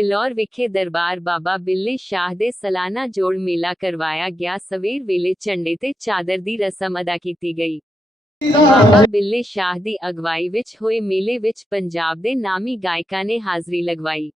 ਫਿਲੌਰ ਵਿਖੇ ਦਰਬਾਰ ਬਾਬਾ ਬਿੱਲੇ ਸ਼ਾਹ ਦੇ ਸਾਲਾਨਾ ਜੋੜ ਮੇਲਾ ਕਰਵਾਇਆ ਗਿਆ। ਸਵੇਰ ਵੇਲੇ ਝੰਡੇ ਤੇ ਚਾਦਰ ਦੀ ਰਸਮ ਅਦਾ ਕੀਤੀ ਗਈ। ਬਾਬਾ ਬਿੱਲੇ ਸ਼ਾਹ ਦੀ ਅਗਵਾਈ ਵਿੱਚ ਹੋਏ ਮੇਲੇ ਵਿੱਚ ਪੰਜਾਬ ਦੇ ਨਾਮੀ ਗਾਇਕਾਂ ਨੇ ਹਾਜ਼ਰੀ ਲਗਵਾਈ।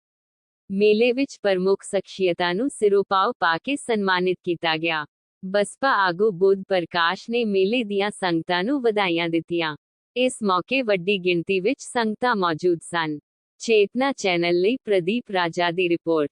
ਮੇਲੇ ਵਿੱਚ ਪ੍ਰਮੁੱਖ ਸ਼ਖਸੀਅਤਾਂ ਨੂੰ ਸਿਰੋਪਾਓ ਪਾ ਕੇ ਸਨਮਾਨਿਤ ਕੀਤਾ ਗਿਆ। ਬਸਪਾ ਆਗੂ ਬੁੱਧ ਪ੍ਰਕਾਸ਼ ਨੇ ਮੇਲੇ ਦੀਆਂ ਸੰਗਤਾਂ ਨੂੰ ਵਧਾਈਆਂ ਦਿੱਤੀਆਂ। ਇਸ ਮੌਕੇ ਵੱਡੀ ਗਿਣਤੀ ਵਿੱਚ ਸੰਗਤਾਂ ਮੌਜੂਦ ਸਨ। ਚੇਤਨਾ ਚੈਨਲ ਲਈ ਪ੍ਰਦੀਪ ਰਾਜਾ ਦੀ ਰਿਪੋਰਟ।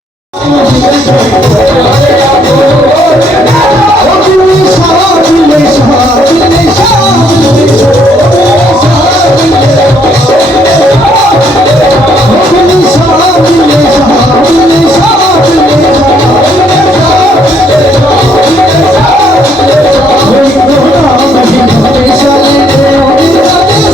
ਨਮਸਕਾਰ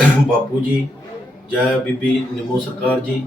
ਬਾਪੂ ਜੀ ਜੈ ਬੀਬੀ ਨਿਮੋ ਸਰਕਾਰ ਜੀ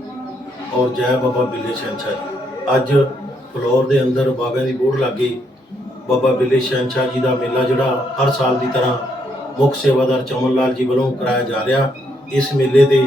ਔਰ ਜੈ ਬਾਬਾ ਬਿੱਲੇ ਸ਼ਹਿਨਸ਼ਾਹ ਜੀ ਅੱਜ ਫਲੋਰ ਦੇ ਅੰਦਰ ਬਾਬਿਆਂ ਦੀ ਬੋੜ ਲੱਗੀ ਬਾਬਾ ਬਿੱਲੇ ਸ਼ਹਿਨਸ਼ਾਹ ਜੀ ਦਾ ਮੇਲਾ ਜਿਹੜਾ ਹਰ ਸਾਲ ਦੀ ਤਰ੍ਹਾਂ ਮੁੱਖ ਸੇਵਾਦਾਰ ਚਮਨ ਲਾਲ ਜੀ ਵੱਲੋਂ ਕਰਾਇਆ ਜਾ ਰਿਹਾ ਇਸ ਮੇਲੇ ਦੇ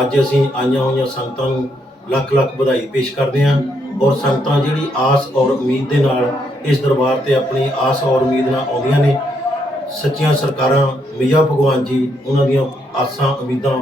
ਅੱਜ ਅਸੀਂ ਆਈਆਂ ਹੋਈਆਂ ਸੰਗਤਾਂ ਨੂੰ ਲੱਖ ਲੱਖ ਵਧਾਈ ਪੇਸ਼ ਕਰਦੇ ਹਾਂ ਔਰ ਸੰਗਤਾਂ ਜਿਹੜੀ ਆਸ ਔਰ ਉਮੀਦ ਦੇ ਨਾਲ ਇਸ ਦਰਬਾਰ ਤੇ ਆਪਣੀ ਆਸ ਔਰ ਉਮੀਦ ਨਾਲ ਆਉਂਦੀਆਂ ਨੇ ਸੱਚੀਆਂ ਸਰਕਾਰਾਂ ਮਈਆ ਭਗਵਾਨ ਜੀ ਉਹਨਾਂ ਦੀਆਂ ਆਸਾਂ ਉਮੀਦਾਂ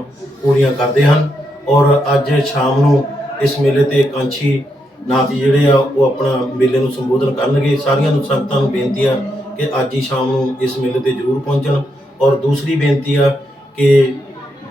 ਪੂਰੀਆਂ ਕਰਦੇ ਹਨ ਔਰ ਅੱਜ ਸ਼ਾਮ ਨੂੰ ਇਸ ਮੇਲੇ ਤੇ ਕਾਂਛੀ ਨਾਥ ਜੀ ਜਿਹੜੇ ਆ ਉਹ ਆਪਣਾ ਮੇਲੇ ਨੂੰ ਸੰਬੋਧਨ ਕਰਨਗੇ। ਸਾਰੀਆਂ ਨੂੰ ਸੰਗਤਾਂ ਨੂੰ ਬੇਨਤੀ ਆ ਕਿ ਅੱਜ ਹੀ ਸ਼ਾਮ ਨੂੰ ਇਸ ਮੇਲੇ ਤੇ ਜ਼ਰੂਰ ਪਹੁੰਚਣ ਔਰ ਦੂਸਰੀ ਬੇਨਤੀ ਆ ਕਿ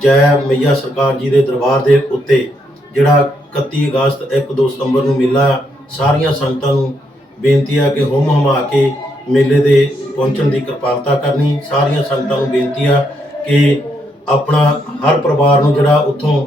ਜੈ ਮਈਆ ਸਰਕਾਰ ਜੀ ਦੇ ਦਰਬਾਰ ਦੇ ਉੱਤੇ ਜਿਹੜਾ 31 ਅਗਸਤ 1-2 ਸਤੰਬਰ ਨੂੰ ਮੇਲਾ ਆ, ਸਾਰੀਆਂ ਸੰਗਤਾਂ ਨੂੰ ਬੇਨਤੀ ਆ ਕਿ ਹੁਮ ਹਮਾ ਕੇ ਮੇਲੇ ਦੇ ਪਹੁੰਚਣ ਦੀ ਕਿਰਪਾਲਤਾ ਕਰਨੀ, ਸਾਰੀਆਂ ਸੰਗਤਾਂ ਨੂੰ ਬੇਨਤੀ ਆ ਕਿ ਆਪਣਾ ਹਰ ਪਰਿਵਾਰ ਨੂੰ ਜਿਹੜਾ ਉੱਥੋਂ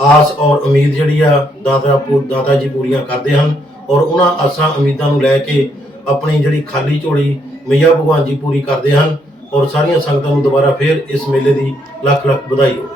ਆਸ ਔਰ ਉਮੀਦ ਜਿਹੜੀ ਆ ਦਾਦਾ ਦਾਦਾ ਜੀ ਪੂਰੀਆਂ ਕਰਦੇ ਹਨ ਔਰ ਉਹਨਾਂ ਆਸਾਂ ਉਮੀਦਾਂ ਨੂੰ ਲੈ ਕੇ ਆਪਣੀ ਜਿਹੜੀ ਖਾਲੀ ਝੋਲੀ ਮਈਆ ਭਗਵਾਨ ਜੀ ਪੂਰੀ ਕਰਦੇ ਹਨ ਔਰ ਸਾਰੀਆਂ ਸੰਗਤਾਂ ਨੂੰ ਦੁਬਾਰਾ ਫੇਰ ਇਸ ਮੇਲੇ ਦੀ ਲੱਖ ਲੱਖ ਵਧਾਈ ਹੋਵੇ।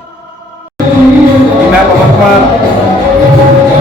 ਮੈਂ ਪਵਨ ਕੁਮਾਰ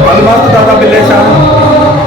ਬਲਵੰਤ ਦਾਦਾ ਬਿੱਲੇ ਸ਼ਾਹ।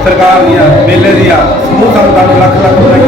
ਸਰਕਾਰ ਦੀਆਂ ਮੇਲੇ ਦੀਆਂ ਸਮੂਹ ਸੰਗਤਾਂ ਨੂੰ ਲੱਖ ਲੱਖ ਵਧਾਈਆਂ।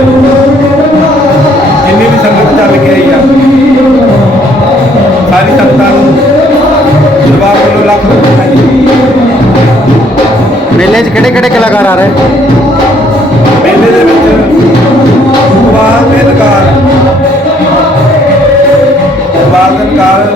ਜਿੰਨੀ ਵੀ ਸੰਗਤ ਚੱਲ ਕੇ ਆਈ ਆ ਸਾਰੀ ਸੰਗਤਾਂ ਨੂੰ ਦਰਬਾਰ ਵੱਲੋਂ ਲੱਖ ਲੱਖ ਵਧਾਈਆਂ। ਮੇਲੇ 'ਚ ਕਿਹੜੇ ਕਿਹੜੇ ਕਲਾਕਾਰ ਆ ਰਹੇ? ਮੇਲੇ ਦੇ ਵਿੱਚ ਕੁਮਾਰ ਮੇਲਕਾਰ ਕੁਮਾਰ ਮੇਲਕਾਰ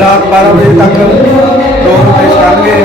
ਰਾਤ 12 ਵਜੇ ਤੱਕ ਪ੍ਰੋਗਰਾਮ ਪੇਸ਼ ਕਰਨਗੇ।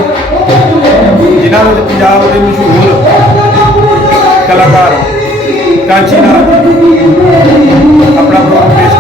ਜਿਨ੍ਹਾਂ ਵਿੱਚ ਪੰਜਾਬ ਦੇ ਮਸ਼ਹੂਰ ਕਲਾਕਾਰ ਕਾਂਚੀ ਨਾਥ ਆਪਣਾ ਪ੍ਰੋਗਰਾਮ ਪੇਸ਼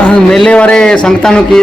ਅਹ ਮੇਲੇ ਬਾਰੇ ਸੰਗਤਾਂ ਨੂੰ ਕੀ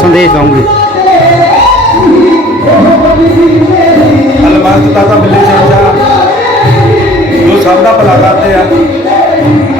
ਸੰਦੇਸ਼ ਦਵਾਂਗੇ? ਅਲਮਾਜ਼ ਦਾਤਾ ਬਿੱਲੇ ਸਾਹਿਬ ਜੋ ਸਭ ਦਾ ਭਲਾ ਕਰਦੇ ਆ।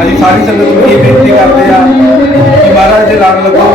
ਅਸੀਂ ਸਾਰੀ ਸੰਗਤ ਨੂੰ ਇਹ ਬੇਨਤੀ ਕਰਦੇ ਆ ਕਿ ਮਹਾਰਾਜ ਦੇ ਲੜ ਲੱਗੋ।